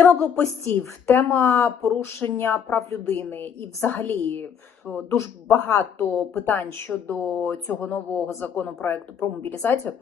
Тема блокпостів, тема порушення прав людини і, взагалі, е, дуже багато питань щодо цього нового законопроекту про мобілізацію.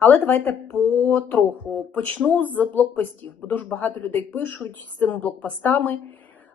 Але давайте потроху почну з блокпостів, бо дуже багато людей пишуть з цими блокпостами.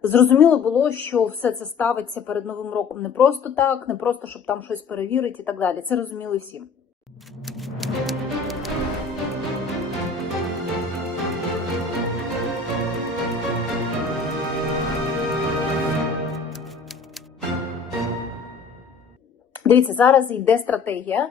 Зрозуміло було, що все це ставиться перед новим роком не просто так, не просто щоб там щось перевірити і так далі. Це розуміли всі. Дивіться, зараз йде стратегія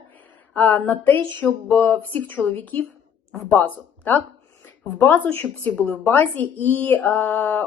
на те, щоб е, всіх чоловіків в базу, так? В базу, щоб всі були в базі, і е,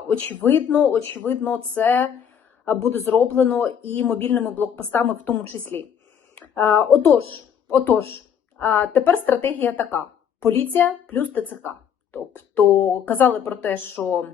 очевидно, очевидно, це е, буде зроблено і мобільними блокпостами, в тому числі. Отож, отож, тепер стратегія така: поліція плюс ТЦК. Тобто казали про те, що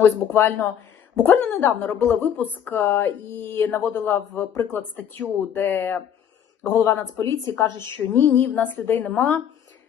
ось буквально. Буквально недавно робила випуск е, і наводила в приклад статтю, де голова Нацполіції каже, що ні, ні, в нас людей нема.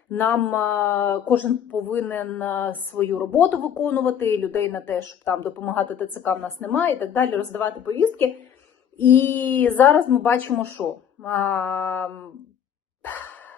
Нам е, кожен повинен е, свою роботу виконувати, людей на те, щоб там допомагати ТЦК в нас немає, і так далі, роздавати повістки. І зараз ми бачимо, що а,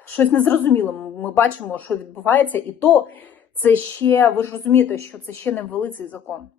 щось незрозуміло. Ми бачимо, що відбувається, і то це ще, ви ж розумієте, що це ще не ввели цей закон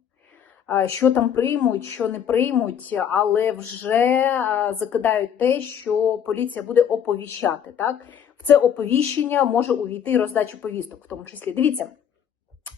що там приймуть, що не приймуть, але вже закидають те, що поліція буде оповіщати. Так, в це оповіщення може увійти роздачу повісток, в тому числі. Дивіться,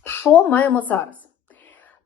що маємо зараз?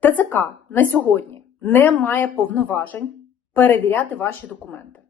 ТЦК на сьогодні не має повноважень перевіряти ваші документи.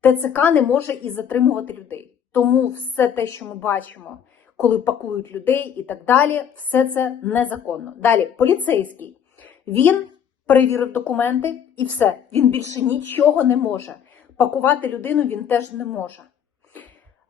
ТЦК не може і затримувати людей. Тому все те, що ми бачимо, коли пакують людей і так далі, все це незаконно. Далі, поліцейський. Він перевірив документи і все. Він більше нічого не може. Пакувати людину він теж не може.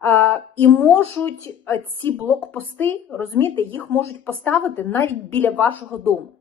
А, І можуть ці блокпости, розумієте, їх можуть поставити навіть біля вашого дому.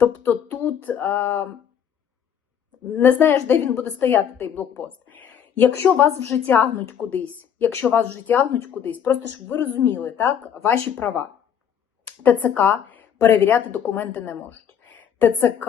Тобто тут а, не знаєш, де він буде стояти, той блокпост. Якщо вас вже тягнуть кудись, якщо вас вже тягнуть кудись, просто щоб ви розуміли, так, ваші права. ТЦК перевіряти документи не можуть. ТЦК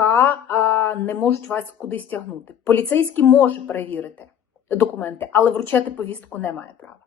не можуть вас кудись тягнути. Поліцейський може перевірити документи, але вручати повістку не має права.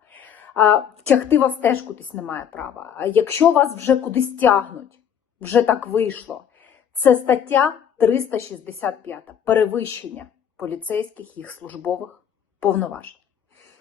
Втягти вас теж кудись не має права. Якщо вас вже кудись тягнуть, вже так вийшло. Це стаття 365 перевищення поліцейських їх службових повноважень.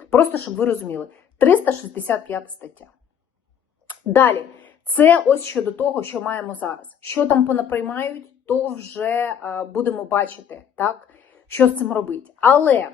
Просто щоб ви розуміли, 365 стаття. Далі, це ось щодо того, що маємо зараз. Що там понаприймають, то вже будемо бачити, так, що з цим робити. Але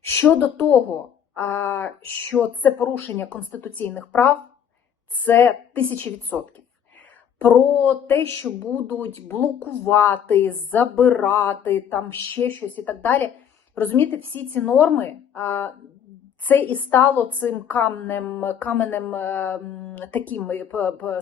щодо того, що це порушення конституційних прав, це тисячі відсотків. Про те, що будуть блокувати, забирати, там ще щось і так далі. Розумієте, всі ці норми, це і стало цим камнем, каменем таким,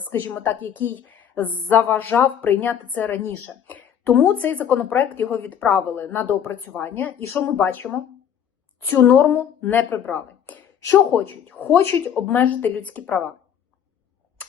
скажімо так, який заважав прийняти це раніше. Тому цей законопроект його відправили на доопрацювання. І що ми бачимо? Цю норму не прибрали. Що хочуть? Хочуть обмежити людські права.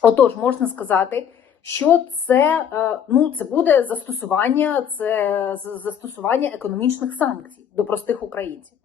Отож, можна сказати, що це е, ну, це буде застосування, це застосування економічних санкцій до простих українців.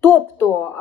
Тобто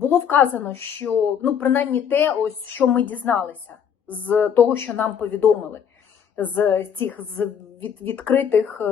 було вказано, що ну, принаймні те, ось що ми дізналися з того, що нам повідомили, з цих з від, відкритих е,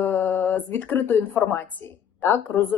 з відкритої інформації. Так, Роз,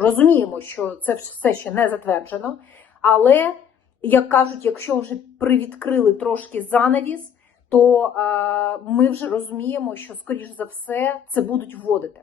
розуміємо, що це все ще не затверджено, але, як кажуть, якщо вже привідкрили трошки занавіс, то а, ми вже розуміємо, що, скоріш за все, це будуть вводити.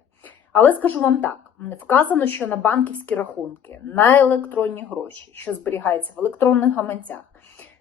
Але скажу вам так: вказано, що на банківські рахунки, на електронні гроші, що зберігаються в електронних гаманцях,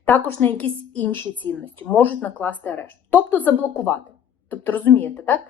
також на якісь інші цінності можуть накласти арешт, тобто заблокувати. Тобто, розумієте, так?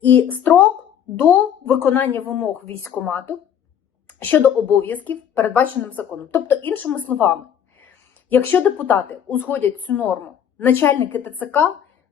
І строк до виконання вимог військомату щодо обов'язків, передбаченим законом. Тобто, іншими словами, якщо депутати узгодять цю норму, начальники ТЦК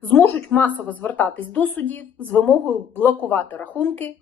зможуть масово звертатись до судів з вимогою блокувати рахунки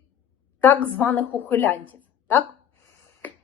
так званих ухилянтів. Так?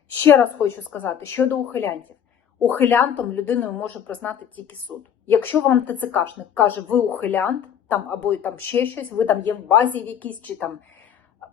Ще раз хочу сказати щодо ухилянтів. Ухилянтом людиною може признати тільки суд. Якщо вам ТЦКшник каже, ви ухилянт, там або там ще щось, ви там є в базі в якійсь, чи там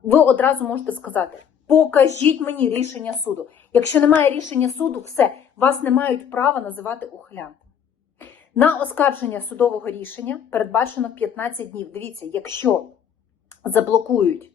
ви одразу можете сказати: покажіть мені рішення суду. Якщо немає рішення суду, все, вас не мають права називати ухилянтом. На оскарження судового рішення передбачено 15 днів. Дивіться, якщо заблокують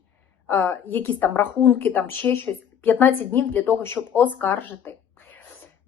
е, якісь там рахунки, там ще щось, 15 днів для того, щоб оскаржити.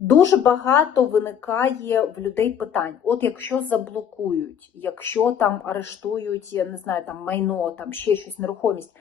Дуже багато виникає в людей питань. От якщо заблокують, якщо там арештують, я не знаю, там майно, там ще щось, нерухомість.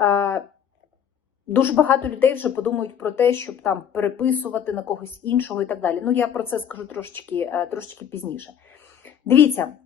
Е, Дуже багато людей вже подумають про те, щоб там переписувати на когось іншого і так далі. Ну, я про це скажу трошечки, е, трошечки пізніше. Дивіться,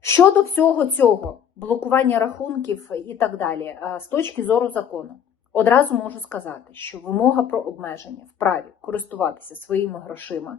щодо всього цього, блокування рахунків і так далі, е, з точки зору закону, одразу можу сказати, що вимога про обмеження в праві користуватися своїми грошима,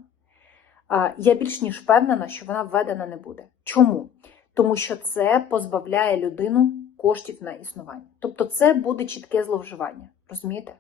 я більш ніж впевнена, що вона введена не буде. Чому? Тому що це позбавляє людину коштів на існування. Тобто це буде чітке зловживання. Розумієте?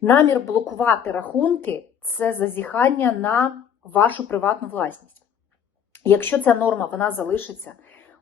Намір блокувати рахунки це зазіхання на вашу приватну власність. Якщо ця норма вона залишиться,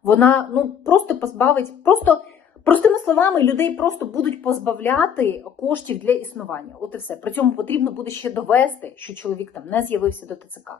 вона ну просто позбавить, просто простими словами, людей просто будуть позбавляти коштів для існування. От і все. При цьому потрібно буде ще довести, що чоловік там не з'явився до ТЦК.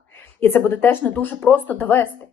І це буде теж не дуже просто довести.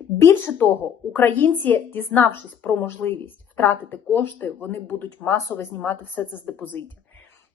Більше того, українці, дізнавшись про можливість втратити кошти, вони будуть масово знімати все це з депозитів,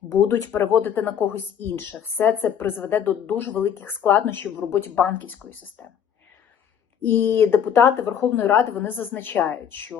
будуть переводити на когось інше. Все це призведе до дуже великих складнощів в роботі банківської системи. І депутати Верховної Ради вони зазначають, що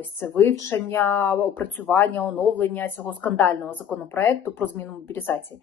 ось це вивчення, опрацювання, оновлення цього скандального законопроекту про зміну мобілізації.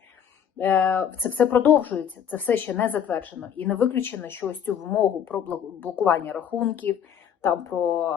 Е, Це все продовжується, це все ще не затверджено. І не виключено, що ось цю вимогу про блокування рахунків, там про е,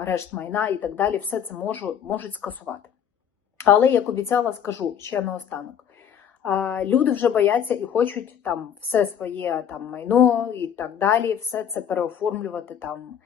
арешт майна і так далі, все це можу, можуть скасувати. Але, як обіцяла, скажу ще наостанок. Люди вже бояться і хочуть там все своє там майно і так далі, все це переоформлювати там,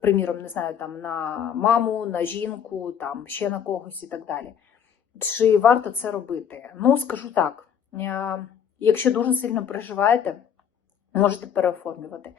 приміром, не знаю, там на маму, на жінку, там ще на когось і так далі. Чи варто це робити? Ну, скажу так: якщо дуже сильно переживаєте, можете переоформлювати.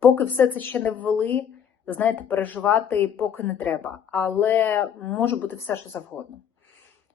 Поки все це ще не ввели, знаєте, переживати поки не треба, але може бути все, що завгодно.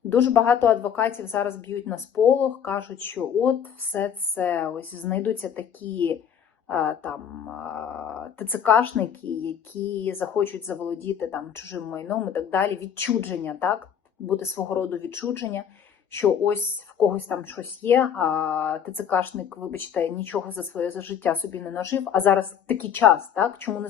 Дуже багато адвокатів зараз б'ють на сполох, кажуть, що от все це ось знайдуться такі е, там е, ТЦКшники, які захочуть заволодіти там чужим майном і так далі. Відчудження, так? Буде свого роду відчудження, що ось в когось там щось є, а ТЦКшник, вибачте, нічого за своє за життя собі не нажив, а зараз такий час, так? Чому не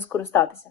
скористатися?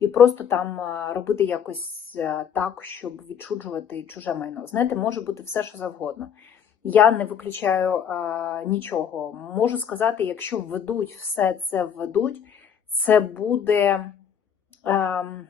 І просто там робити якось так, щоб відчуджувати чуже майно. Знаєте, може бути все, що завгодно. Я не виключаю а, нічого. Можу сказати, якщо введуть все це введуть, це буде. ем,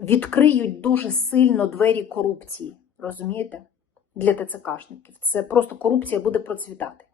відкриють дуже сильно двері корупції, розумієте? Для ТЦКшників. Це просто корупція буде процвітати.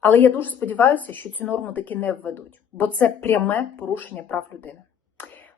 Але я дуже сподіваюся, що цю норму таки не введуть, бо це пряме порушення прав людини.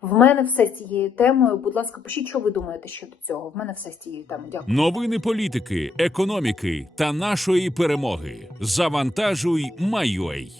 В мене все з цією темою. Будь ласка, пишіть, що ви думаєте щодо цього. В мене все з цією темою. Дякую. Новини політики, економіки та нашої перемоги. Завантажуй, майой.